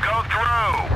go through.